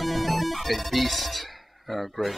A beast. Oh, great.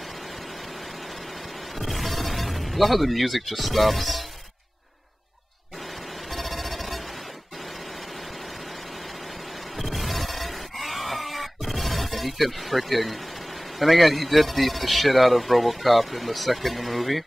I love how the music just stops. he can freaking... And again, he did beat the shit out of Robocop in the second movie.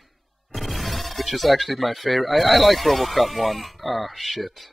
Which is actually my favorite. I, I like Robocop 1. Ah, oh, shit.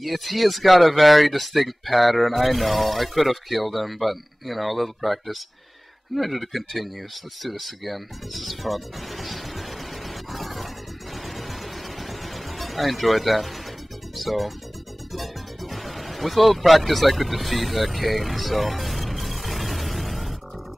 It's, he has got a very distinct pattern, I know. I could have killed him, but, you know, a little practice. I'm going to do the continues. Let's do this again. This is fun. I enjoyed that. So, with a little practice, I could defeat uh, Cain, so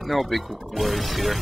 no big worries here.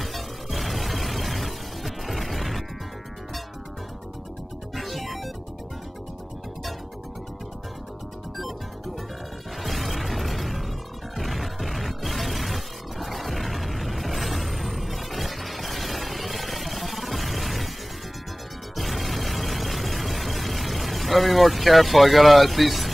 I gotta be more careful, I gotta at least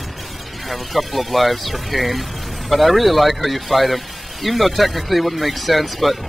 have a couple of lives for Cain. But I really like how you fight him. Even though technically it wouldn't make sense, but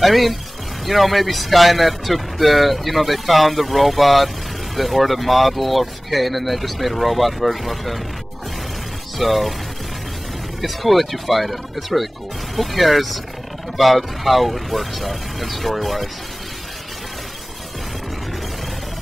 I mean, you know, maybe Skynet took the, you know, they found the robot the, or the model of Cain and they just made a robot version of him. So, it's cool that you fight him. It's really cool. Who cares about how it works out and story-wise?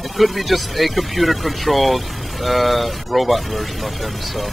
It could be just a computer-controlled uh, robot version of him, so...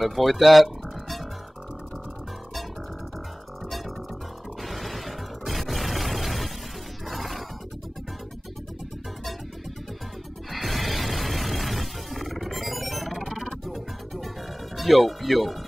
avoid that. Yo, yo.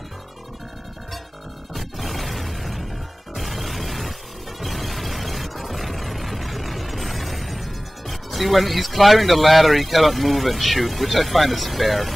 See, when he's climbing the ladder, he cannot move and shoot, which I find is fair.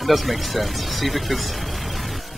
It does make sense. See, because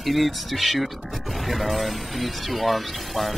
he needs to shoot, you know, and he needs two arms to climb.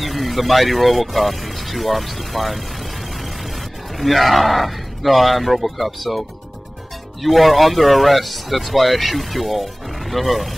Even the mighty Robocop needs two arms to climb. Yeah. No, I'm Robocop, so you are under arrest. That's why I shoot you all.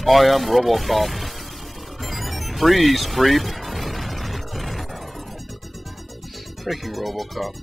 I am Robocop. Freeze, creep. Freaking Robocop.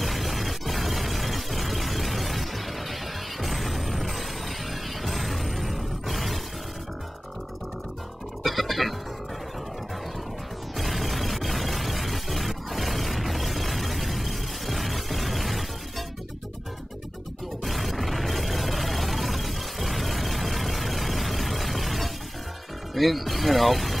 I mean, you know.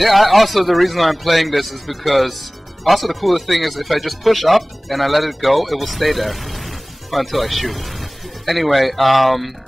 Yeah, I, also the reason I'm playing this is because... Also the coolest thing is if I just push up and I let it go, it will stay there. Until I shoot. Anyway, um...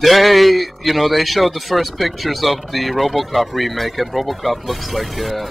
They, you know, they showed the first pictures of the RoboCop remake, and RoboCop looks like, uh,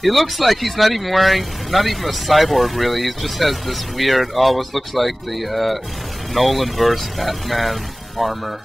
he looks like he's not even wearing, not even a cyborg really. He just has this weird, almost looks like the uh, Nolan verse Batman armor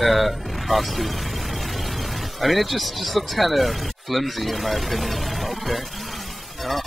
uh, costume. I mean, it just just looks kind of flimsy in my opinion. Okay. Yeah.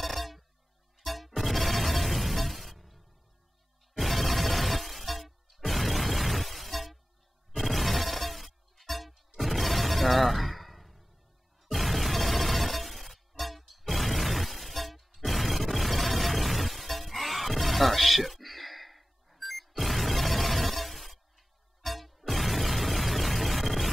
Ah.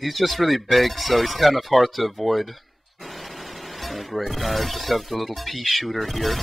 He's just really big, so he's kind of hard to avoid. Oh, great. I just have the little pea shooter here.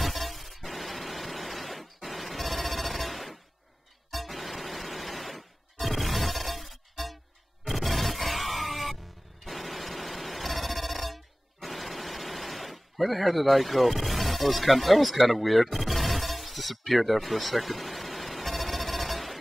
Where the hell did I go? That was kind of, that was kind of weird. Just disappeared there for a second.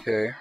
Okay.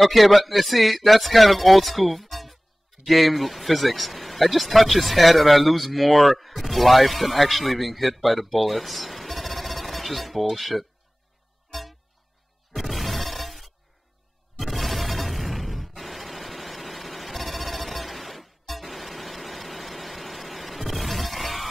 Okay, but uh, see, that's kind of old school game physics. I just touch his head and I lose more life than actually being hit by the bullets. Just bullshit.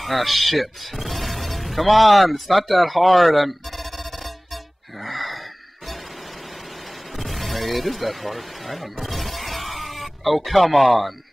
Ah, shit. Come on, it's not that hard. I'm... Maybe it is that hard. I don't know. Oh, come on.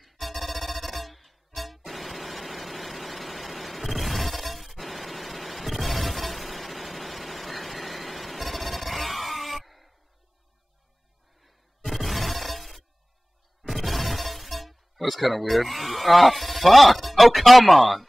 That was kind of weird. Ah, fuck! Oh, come on!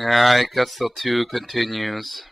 Alright, guess still two continues.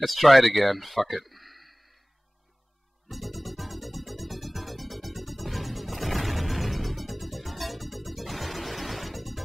Let's try it again. Fuck it.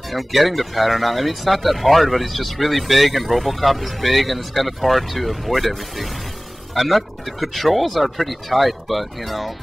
I'm getting the pattern now. I mean, it's not that hard, but it's just really big, and Robocop is big, and it's kind of hard to avoid everything. I'm not. The controls are pretty tight, but you know,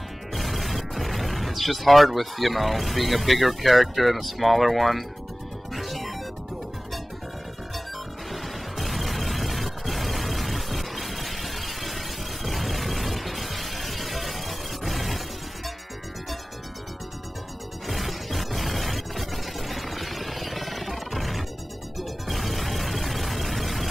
it's just hard with you know being a bigger character and a smaller one.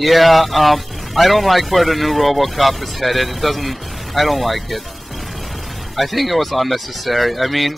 Yeah, um, I don't like where the new RoboCop is headed. It doesn't. I don't like it. I think it was unnecessary. I mean,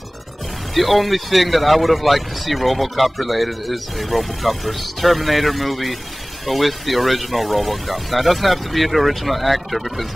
the only thing that I would have liked to see RoboCop related is a RoboCop vs. Terminator movie, but with the original RoboCop. Now, it doesn't have to be the original actor because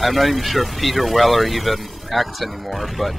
I'm not even sure if Peter Weller even acts anymore, but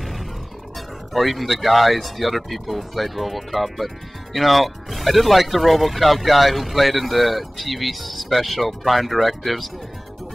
or even the guys, the other people who played RoboCop. But you know, I did like the RoboCop guy who played in the TV special Prime Directives.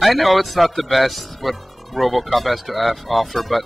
I know it's not the best what RoboCop has to offer, but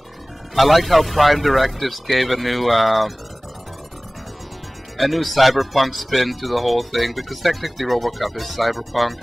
I like how Prime Directives gave a new uh, a new cyberpunk spin to the whole thing because technically RoboCop is cyberpunk,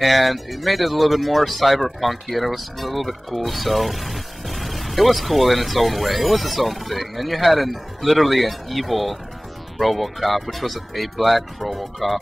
and it made it a little bit more cyberpunky, and it was a little bit cool. So it was cool in its own way. It was its own thing, and you had an literally an evil RoboCop, which was a black RoboCop.